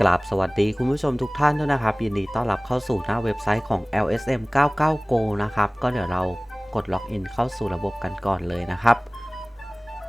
กราบสวัสดีคุณผู้ชมทุกท่านด้วยนะครับ ยินดีต้อนรับเข้าสู่หน้าเว็บไซต์ของ LSM 99 Go นะครับ ก็เดี๋ยวเรากดล็อกอินเข้าสู่ระบบกันก่อนเลยนะครับ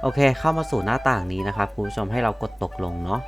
โอเค เข้ามาสู่หน้าต่างนี้นะครับ คุณผู้ชมให้เรากดตกลงเนาะ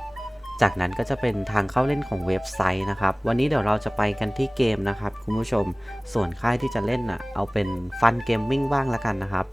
จากนั้นก็จะเป็นทางเข้าเล่นของเว็บไซต์นะครับ วันนี้เดี๋ยวเราจะไปกันที่เกมนะครับ คุณผู้ชมส่วนค่ายที่จะเล่นน่ะเอาเป็นฟันเกมมิ่งบ้างละกันนะครับ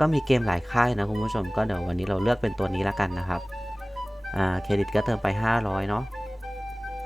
ก็มีเกมหลายค่ายนะคุณผู้ชมก็เดี๋ยววันนี้เราเลือกเป็นตัวนี้ละกันนะครับอ่าเครดิตก็เติมไป 500 เนาะ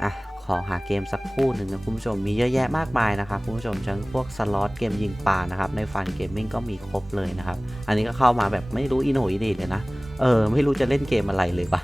อะขอหาเกมสักคู่หนึ่งนะคุณผู้ชมมีเยอะแยะมากมายนะครับคุณผู้ชมทั้งพวกสล็อตเกมยิงปลานะครับในฟันเกมมิ่งก็มีครบเลยนะครับ อันนี้ก็เข้ามาแบบไม่รู้อีโหนอีดีเลยนะ เออ ไม่รู้จะเล่นเกมอะไรเลยปะ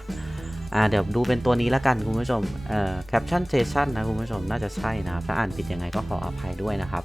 อ่าเดี๋ยวดูเป็นตัวนี้ละกันคุณผู้ชมเอ่อ caption station นะคุณผู้ชมน่าจะใช่นะครับถ้าอ่านผิดยังไงก็ขออภัยด้วยนะครับ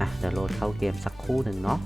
อะเดี๋ยวโหลดเข้าเกมสักคู่หนึ่งเนาะ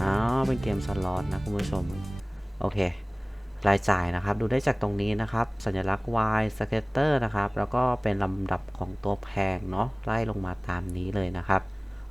อ๋อเป็นเกมสล็อตนะคุณผู้ชมโอเค รายจ่ายนะครับ ดูได้จากตรงนี้นะครับ สัญลักษณ์ Y scatter นะครับ แล้วก็เป็นลำดับของตัวแพงเนาะไล่ลงมาตามนี้เลยนะครับ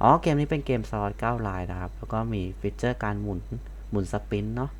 อ๋อ เกมนี้เป็นเกมสล็อต9ลายนะครับ แล้วก็มีฟีเจอร์การหมุนหมุนสปินเนาะ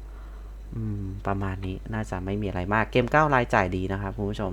ประมาณนี้น่าจะไม่มีอะไรมากเกม 9 ลายจ่ายดีนะครับคุณผู้ชม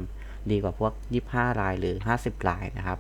ดีกว่าพวก 25 ลายหรือ 50 ลายนะครับ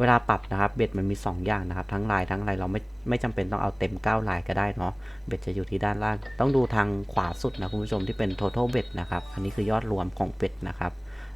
เวลาปรับนะครับเบ็ดมันมี 2 อย่างนะครับ ทั้งลายทั้งลายเราไม่ไม่จำเป็นต้องเอาเต็ม 9 ลายก็ได้เนาะเบ็ดจะอยู่ที่ด้านล่าง ต้องดูทางขวาสุดนะคุณผู้ชมที่เป็น total bet นะครับอันนี้คือยอดรวมของเบ็ดนะครับ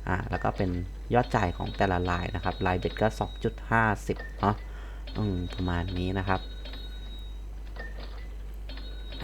อ่าแล้วก็เป็นยอดจ่ายของแต่ละลายนะครับลายเบ็ดก็ 2.50เนาะอืมประมาณนี้นะครับ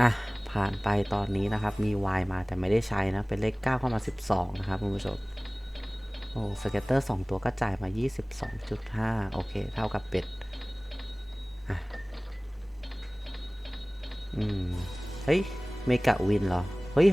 อะผ่านไปตอนนี้นะครับมี Y มาแต่ไม่ได้ใช้นะเป็นเลข 9 เข้ามา 12 นะครับคุณผู้ชม โอ้สเก็ตเตอร์2ตัวก็จ่ายมา 22.5 โอเค เท่ากับเป็ดอะอืม เฮ้ย เมกะวินเหรอ เฮ้ย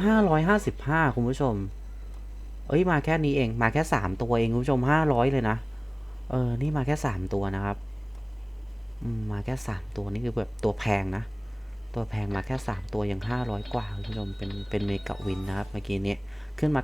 555 คุณผู้ชม เอ้ย มาแค่นี้เอง มาแค่ 3 ตัวเอง คุณผู้ชม 500 เลยนะ เออ นี่มาแค่ 3 ตัวนะครับมาแค่ 3 ตัวนี่คือแบบตัวแพงนะ ตัวแพงมาแค่ 3 ตัวยัง 500 กว่าคุณผู้ชมเป็นเป็นเมกะวินนะครับ เมื่อกี้นี้ ขึ้นมา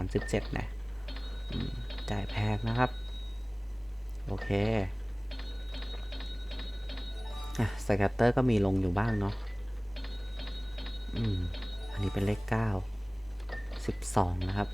937นะอืม จ่ายแพงนะครับ โอเคอะสแกตเตอร์ก็มีลงอยู่บ้างเนาะอืม อันนี้เป็นเลข9 12นะครับ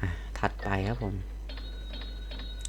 อะ ถัดไปครับผม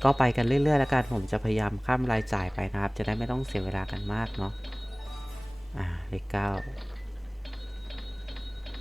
ก็ไปกันเรื่อยๆแล้วกันผมจะพยายามข้ามรายจ่ายไปนะครับ จะได้ไม่ต้องเสียเวลากันมากเนาะอ่าเลข9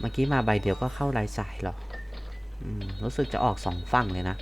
เมื่อกี้มาใบเดียวก็เข้ารายจ่ายหรอ รู้สึกจะออกสองฝั่งเลยนะ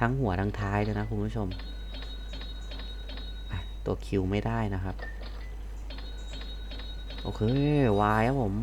ทั้งหัวทั้งท้ายเลยนะคุณผู้ชม ตัวคิวไม่ได้นะครับ โอเค Y ครับผม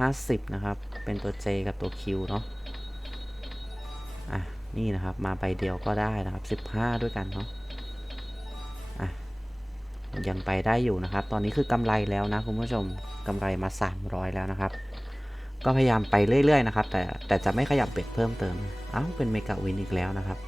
50นะครับ เป็นตัว J กับตัว Q เนาะ อะ นี่นะครับ มาใบเดียวก็ได้นะครับ15ด้วยกันเนาะ อะ ยังไปได้อยู่นะครับ ตอนนี้คือกำไรแล้วนะคุณผู้ชมกำไรมา300แล้วนะครับ ก็พยายามไปเรื่อยๆนะครับ แต่แต่จะไม่ขยับเบ็ดเพิ่มเติม อ้าวเป็นเมกะวินอีกแล้วนะครับ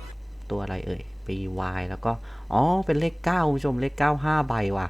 ตัวอะไรเอ่ย BY แล้วก็ อ๋อ เป็นเลข9คุณผู้ชมเลข9 5ใบว่ะ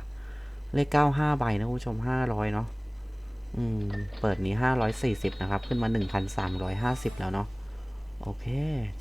เลข9 5ใบนะคุณผู้ชม 500 เนาะอืม เปิดนี้ 540 นะครับ ขึ้นมา 1,350 แล้วเนาะโอเค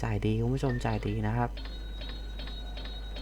จ่ายดีคุณผู้ชมจ่ายดีนะครับ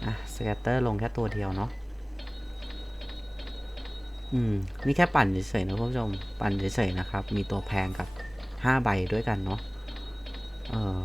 อะสแกตเตอร์ลงแค่ตัวเดียวเนาะ อืม นี่แค่ปั่นเฉยๆนะคุณผู้ชม ปั่นเฉยๆนะครับ มีตัวแพงกับ5ใบด้วยกันเนาะ เออ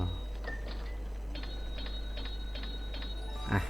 อะ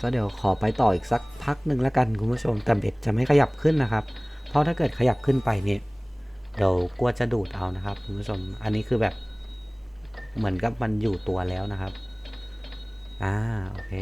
ก็เดี๋ยวขอไปต่ออีกสักพักหนึ่งแล้วกันคุณผู้ชมแต่เบ็ดจะไม่ขยับขึ้นนะครับ เพราะถ้าเกิดขยับขึ้นไปเนี่ยเดี๋ยวกลัวจะดูดเอานะครับคุณผู้ชม อันนี้คือแบบเหมือนกับมันอยู่ตัวแล้วนะครับ อ่า โอเค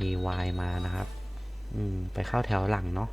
มี Y มานะครับ อืม ไปเข้าแถวหลังเนาะ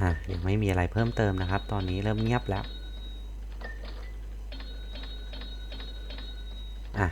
อะยังไม่มีอะไรเพิ่มเติมนะครับ ตอนนี้เริ่มเงียบแล้ว อะ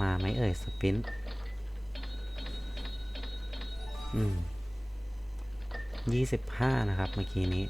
มาไหมเอ่ยสปิน อืมยี่สิบห้านะครับ เมื่อกี้นี้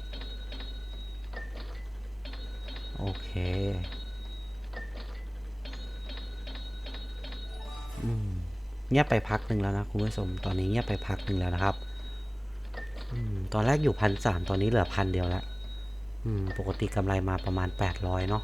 โอเคอืมเงียบไปพักหนึ่งแล้วนะคุณผู้ชม ตอนนี้เงียบไปพักหนึ่งแล้วนะครับอืมตอนแรกอยู่พันสามตอนนี้เหลือพันเดียวแล้วอืมปกติกำไรมาประมาณแปดร้อยเนาะ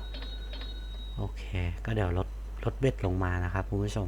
โอเค ก็เดี๋ยวลดลดเบ็ดลงมานะครับคุณผู้ชม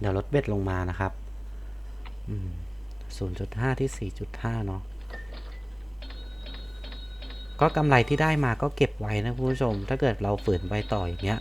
เดี๋ยวลดเบ็ดลงมานะครับอืม0.5ที่4.5เนาะ ก็กำไรที่ได้มาก็เก็บไว้นะคุณผู้ชม ถ้าเกิดเราฝืนไปต่ออย่างเงี้ย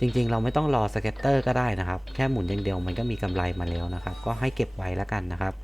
จริง ๆ เราไม่ต้องรอสเก็ตเตอร์ก็ได้นะครับ แค่หมุนอย่างเดียวมันก็มีกำไรมาแล้วนะครับ ก็ให้เก็บไว้แล้วกันนะครับ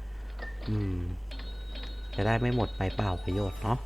อืม จะได้ไม่หมดไปเปล่าประโยชน์เนาะ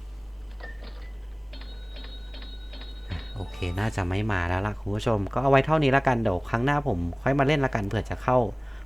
อะโอเค น่าจะไม่มาแล้วล่ะคุณผู้ชม ก็เอาไว้เท่านี้แล้วกัน เดี๋ยวครั้งหน้าผมค่อยมาเล่นละกันเผื่อจะเข้า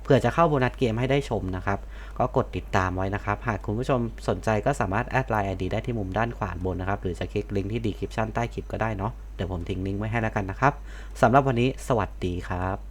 เผื่อจะเข้าโบนัสเกมให้ได้ชมนะครับ ก็กดติดตามไว้นะครับ หากคุณผู้ชมสนใจก็สามารถแอดไลน์ ID ได้ที่มุมด้านขวาบนนะครับ หรือจะคลิกลิงก์ที่ดีคริปชั่นใต้คลิปก็ได้เนาะเดี๋ยวผมทิ้งลิงก์ไว้ให้แล้วกันนะครับสำหรับวันนี้สวัสดีครับ